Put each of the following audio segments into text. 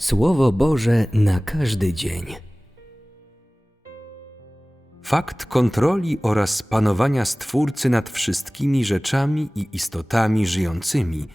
Słowo Boże na każdy dzień. Fakt kontroli oraz panowania Stwórcy nad wszystkimi rzeczami i istotami żyjącymi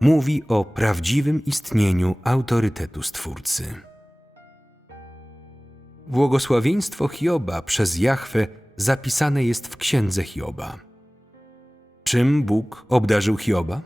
mówi o prawdziwym istnieniu autorytetu Stwórcy. Błogosławieństwo Hioba przez Jahwe zapisane jest w księdze Hioba. Czym Bóg obdarzył Hioba?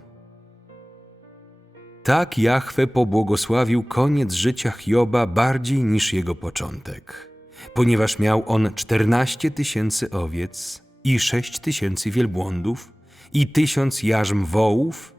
Tak Jahwe pobłogosławił koniec życia Hioba bardziej niż jego początek, ponieważ miał on czternaście tysięcy owiec i sześć tysięcy wielbłądów i tysiąc jarzm wołów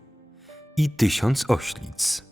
i tysiąc oślic.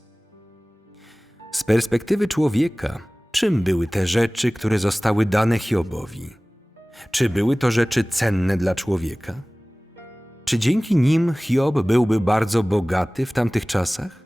Z perspektywy człowieka, czym były te rzeczy, które zostały dane Hiobowi? Czy były to rzeczy cenne dla człowieka? Czy dzięki nim Hiob byłby bardzo bogaty w tamtych czasach?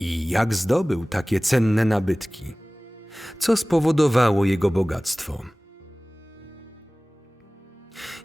I jak zdobył takie cenne nabytki? Co spowodowało jego bogactwo?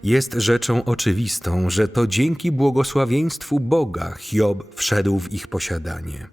Jest rzeczą oczywistą, że to dzięki błogosławieństwu Boga Hiob wszedł w ich posiadanie.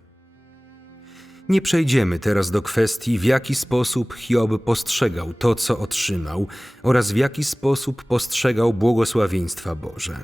Nie przejdziemy teraz do kwestii, w jaki sposób Hiob postrzegał to, co otrzymał, oraz w jaki sposób postrzegał błogosławieństwa Boże.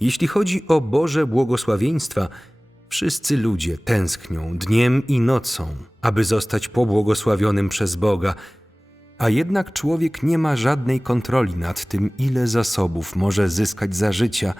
Jeśli chodzi o Boże błogosławieństwa, Wszyscy ludzie tęsknią dniem i nocą, aby zostać pobłogosławionym przez Boga, a jednak człowiek nie ma żadnej kontroli nad tym, ile zasobów może zyskać za życia,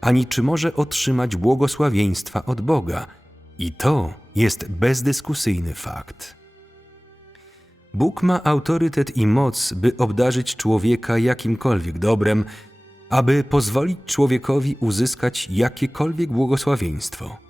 ani czy może otrzymać błogosławieństwa od Boga. I to jest bezdyskusyjny fakt. Bóg ma autorytet i moc, by obdarzyć człowieka jakimkolwiek dobrem, aby pozwolić człowiekowi uzyskać jakiekolwiek błogosławieństwo.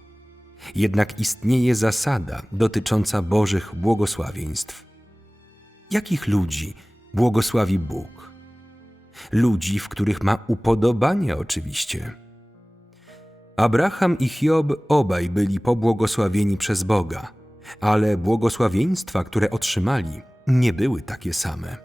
Jednak istnieje zasada dotycząca Bożych błogosławieństw. Jakich ludzi błogosławi Bóg? Ludzi, w których ma upodobanie, oczywiście. Abraham i Hiob obaj byli pobłogosławieni przez Boga, ale błogosławieństwa, które otrzymali, nie były takie same.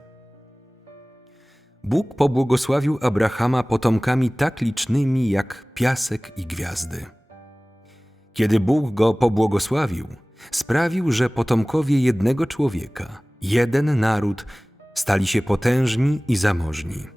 Bóg pobłogosławił Abrahama potomkami tak licznymi jak piasek i gwiazdy. Kiedy Bóg go pobłogosławił, sprawił, że potomkowie jednego człowieka, jeden naród, stali się potężni i zamożni.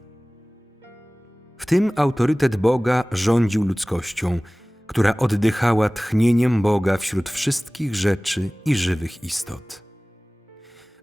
W tym autorytet Boga rządził ludzkością, która oddychała tchnieniem Boga wśród wszystkich rzeczy i żywych istot.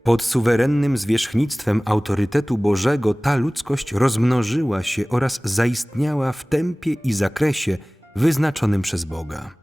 Pod suwerennym zwierzchnictwem autorytetu Bożego ta ludzkość rozmnożyła się oraz zaistniała w tempie i zakresie wyznaczonym przez Boga.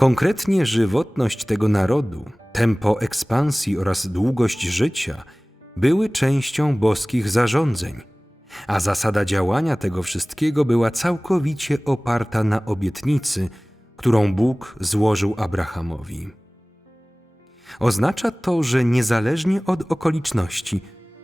Konkretnie żywotność tego narodu, tempo ekspansji oraz długość życia były częścią boskich zarządzeń, a zasada działania tego wszystkiego była całkowicie oparta na obietnicy, którą Bóg złożył Abrahamowi. Oznacza to, że niezależnie od okoliczności,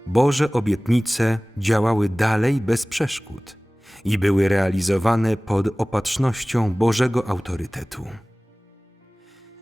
Boże obietnice działały dalej bez przeszkód i były realizowane pod opatrznością Bożego autorytetu.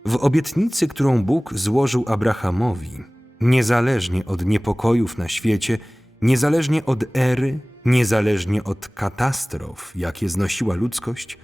W obietnicy, którą Bóg złożył Abrahamowi, niezależnie od niepokojów na świecie, niezależnie od ery, niezależnie od katastrof, jakie znosiła ludzkość,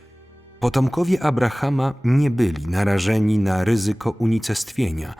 potomkowie Abrahama nie byli narażeni na ryzyko unicestwienia,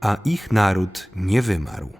a ich naród nie wymarł.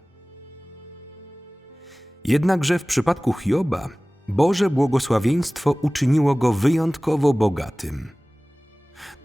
Jednakże w przypadku Hioba Boże błogosławieństwo uczyniło go wyjątkowo bogatym.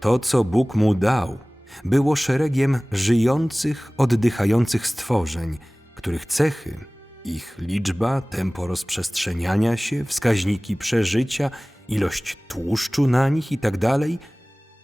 To, co Bóg mu dał, było szeregiem żyjących, oddychających stworzeń, których cechy, ich liczba, tempo rozprzestrzeniania się, wskaźniki przeżycia, ilość tłuszczu na nich itd., tak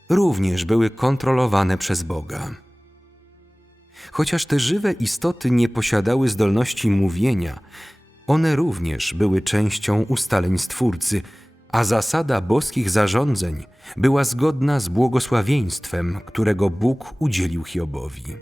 również były kontrolowane przez Boga. Chociaż te żywe istoty nie posiadały zdolności mówienia, one również były częścią ustaleń Stwórcy – a zasada boskich zarządzeń była zgodna z błogosławieństwem, którego Bóg udzielił Hiobowi.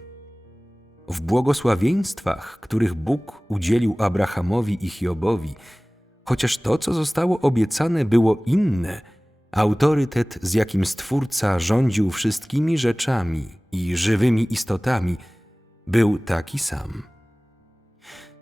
W błogosławieństwach, których Bóg udzielił Abrahamowi i Hiobowi, chociaż to, co zostało obiecane, było inne, autorytet, z jakim Stwórca rządził wszystkimi rzeczami i żywymi istotami, był taki sam.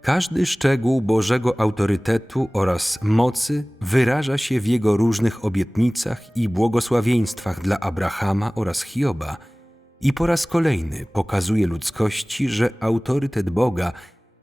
Każdy szczegół Bożego autorytetu oraz mocy wyraża się w jego różnych obietnicach i błogosławieństwach dla Abrahama oraz Hioba, i po raz kolejny pokazuje ludzkości, że autorytet Boga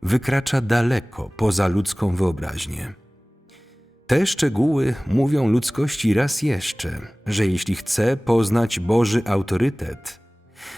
wykracza daleko poza ludzką wyobraźnię. Te szczegóły mówią ludzkości raz jeszcze, że jeśli chce poznać Boży autorytet,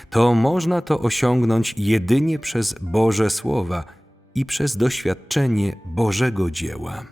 to można to osiągnąć jedynie przez Boże Słowa i przez doświadczenie Bożego dzieła.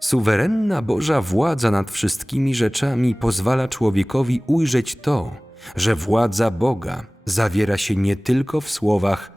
Suwerenna Boża władza nad wszystkimi rzeczami pozwala człowiekowi ujrzeć to, że władza Boga zawiera się nie tylko w słowach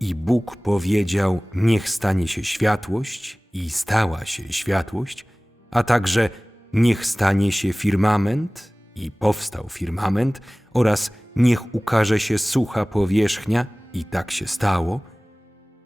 i Bóg powiedział: Niech stanie się światłość, i stała się światłość, a także niech stanie się firmament, i powstał firmament, oraz niech ukaże się sucha powierzchnia, i tak się stało.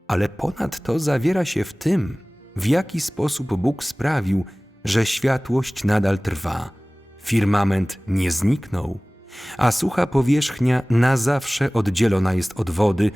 Ale ponadto zawiera się w tym, w jaki sposób Bóg sprawił, że światłość nadal trwa, firmament nie zniknął, a sucha powierzchnia na zawsze oddzielona jest od wody,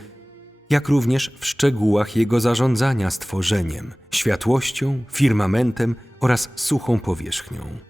jak również w szczegółach jego zarządzania stworzeniem, światłością, firmamentem oraz suchą powierzchnią.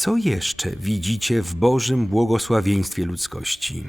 Co jeszcze widzicie w Bożym błogosławieństwie ludzkości?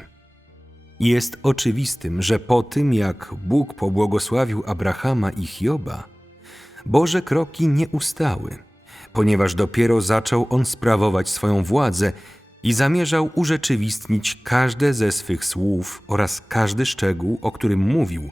Jest oczywistym, że po tym, jak Bóg pobłogosławił Abrahama i Hioba, Boże kroki nie ustały, ponieważ dopiero zaczął on sprawować swoją władzę i zamierzał urzeczywistnić każde ze swych słów oraz każdy szczegół, o którym mówił,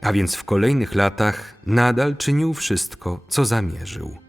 a więc w kolejnych latach nadal czynił wszystko, co zamierzył.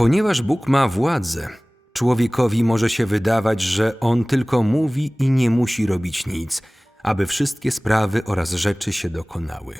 Ponieważ Bóg ma władzę, człowiekowi może się wydawać, że on tylko mówi i nie musi robić nic, aby wszystkie sprawy oraz rzeczy się dokonały.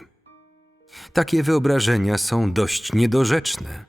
Takie wyobrażenia są dość niedorzeczne.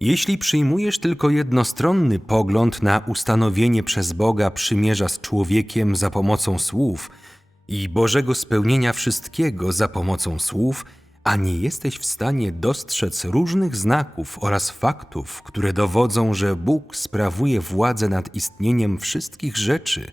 Jeśli przyjmujesz tylko jednostronny pogląd na ustanowienie przez Boga przymierza z człowiekiem za pomocą słów i Bożego spełnienia wszystkiego za pomocą słów, a nie jesteś w stanie dostrzec różnych znaków oraz faktów, które dowodzą, że Bóg sprawuje władzę nad istnieniem wszystkich rzeczy,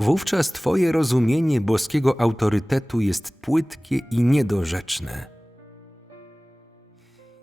wówczas Twoje rozumienie boskiego autorytetu jest płytkie i niedorzeczne.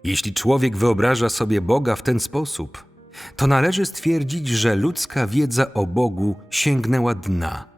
Jeśli człowiek wyobraża sobie Boga w ten sposób, to należy stwierdzić, że ludzka wiedza o Bogu sięgnęła dna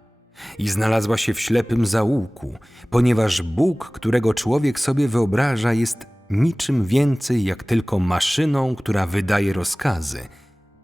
i znalazła się w ślepym zaułku, ponieważ Bóg, którego człowiek sobie wyobraża, jest niczym więcej jak tylko maszyną, która wydaje rozkazy,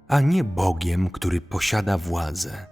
a nie Bogiem, który posiada władzę.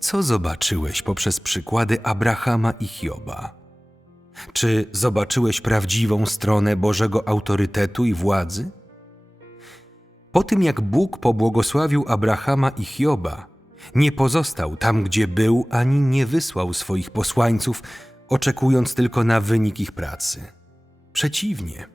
Co zobaczyłeś poprzez przykłady Abrahama i Hioba? Czy zobaczyłeś prawdziwą stronę Bożego autorytetu i władzy? Po tym jak Bóg pobłogosławił Abrahama i Hioba, nie pozostał tam, gdzie był, ani nie wysłał swoich posłańców, oczekując tylko na wynik ich pracy. Przeciwnie,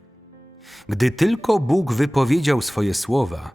gdy tylko Bóg wypowiedział swoje słowa,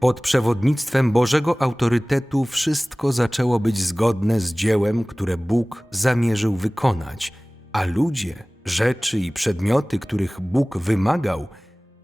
pod przewodnictwem Bożego autorytetu wszystko zaczęło być zgodne z dziełem, które Bóg zamierzył wykonać – a ludzie, rzeczy i przedmioty, których Bóg wymagał,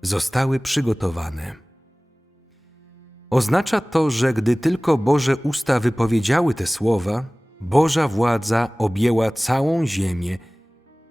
zostały przygotowane. Oznacza to, że gdy tylko Boże usta wypowiedziały te słowa, Boża władza objęła całą ziemię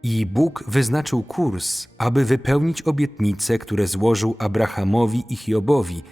i Bóg wyznaczył kurs, aby wypełnić obietnice, które złożył Abrahamowi i Hiobowi,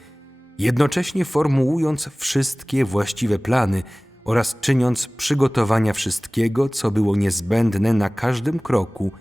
jednocześnie formułując wszystkie właściwe plany – oraz czyniąc przygotowania wszystkiego, co było niezbędne na każdym kroku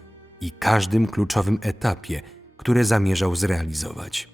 i każdym kluczowym etapie, które zamierzał zrealizować.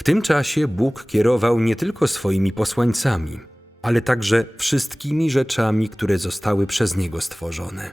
W tym czasie Bóg kierował nie tylko swoimi posłańcami, ale także wszystkimi rzeczami, które zostały przez Niego stworzone.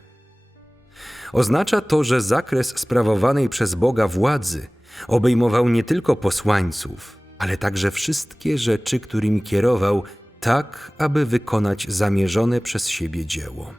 Oznacza to, że zakres sprawowanej przez Boga władzy obejmował nie tylko posłańców, ale także wszystkie rzeczy, którymi kierował tak aby wykonać zamierzone przez siebie dzieło.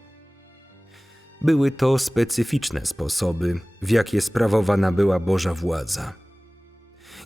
Były to specyficzne sposoby, w jakie sprawowana była Boża władza.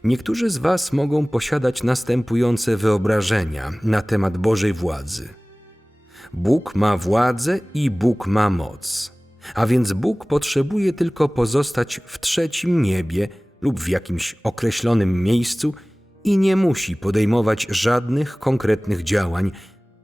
Niektórzy z Was mogą posiadać następujące wyobrażenia na temat Bożej władzy. Bóg ma władzę i Bóg ma moc, a więc Bóg potrzebuje tylko pozostać w trzecim niebie lub w jakimś określonym miejscu i nie musi podejmować żadnych konkretnych działań,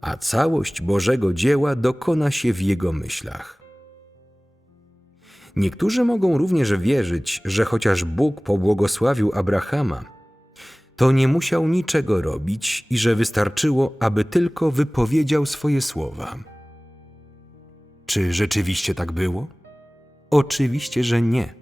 a całość Bożego dzieła dokona się w jego myślach. Niektórzy mogą również wierzyć, że chociaż Bóg pobłogosławił Abrahama, to nie musiał niczego robić i że wystarczyło, aby tylko wypowiedział swoje słowa. Czy rzeczywiście tak było? Oczywiście, że nie.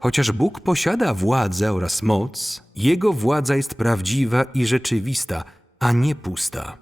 Chociaż Bóg posiada władzę oraz moc, Jego władza jest prawdziwa i rzeczywista, a nie pusta.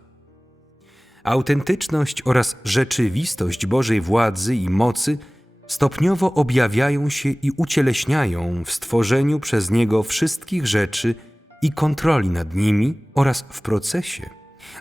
Autentyczność oraz rzeczywistość Bożej władzy i mocy stopniowo objawiają się i ucieleśniają w stworzeniu przez Niego wszystkich rzeczy i kontroli nad nimi oraz w procesie,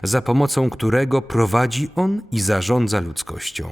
za pomocą którego prowadzi On i zarządza ludzkością.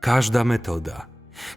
Każda metoda,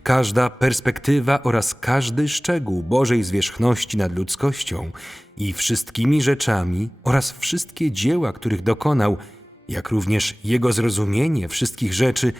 każda perspektywa oraz każdy szczegół Bożej zwierzchności nad ludzkością i wszystkimi rzeczami oraz wszystkie dzieła, których dokonał, jak również Jego zrozumienie wszystkich rzeczy,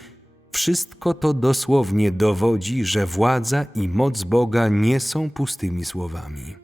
wszystko to dosłownie dowodzi, że władza i moc Boga nie są pustymi słowami.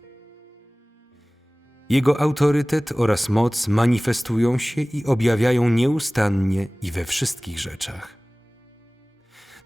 Jego autorytet oraz moc manifestują się i objawiają nieustannie i we wszystkich rzeczach.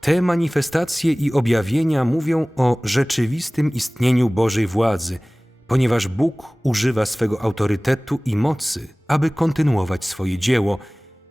Te manifestacje i objawienia mówią o rzeczywistym istnieniu Bożej władzy, ponieważ Bóg używa swego autorytetu i mocy, aby kontynuować swoje dzieło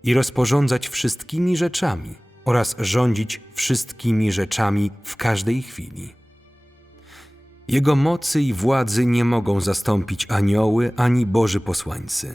i rozporządzać wszystkimi rzeczami oraz rządzić wszystkimi rzeczami w każdej chwili. Jego mocy i władzy nie mogą zastąpić anioły ani Boży posłańcy.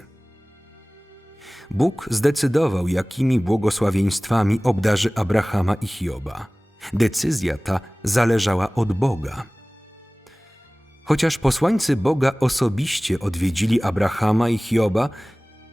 Bóg zdecydował, jakimi błogosławieństwami obdarzy Abrahama i Hioba. Decyzja ta zależała od Boga. Chociaż posłańcy Boga osobiście odwiedzili Abrahama i Hioba,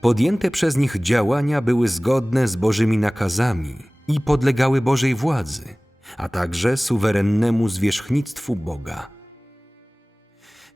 podjęte przez nich działania były zgodne z Bożymi nakazami i podlegały Bożej władzy, a także suwerennemu zwierzchnictwu Boga.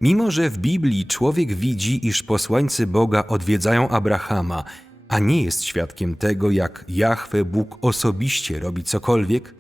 Mimo, że w Biblii człowiek widzi, iż posłańcy Boga odwiedzają Abrahama, a nie jest świadkiem tego, jak Jahwe Bóg osobiście robi cokolwiek,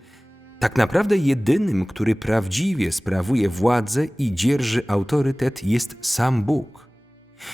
tak naprawdę jedynym, który prawdziwie sprawuje władzę i dzierży autorytet, jest sam Bóg.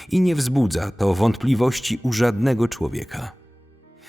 I nie wzbudza to wątpliwości u żadnego człowieka.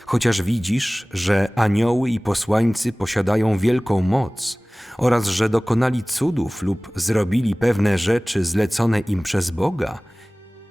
Chociaż widzisz, że anioły i posłańcy posiadają wielką moc oraz że dokonali cudów lub zrobili pewne rzeczy zlecone im przez Boga,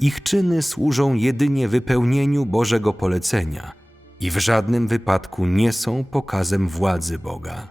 ich czyny służą jedynie wypełnieniu Bożego polecenia i w żadnym wypadku nie są pokazem władzy Boga.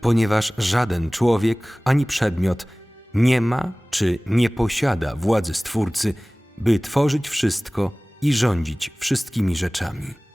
Ponieważ żaden człowiek ani przedmiot nie ma czy nie posiada władzy Stwórcy, by tworzyć wszystko i rządzić wszystkimi rzeczami.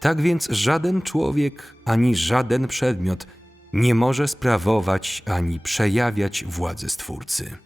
Tak więc żaden człowiek ani żaden przedmiot nie może sprawować ani przejawiać władzy Stwórcy.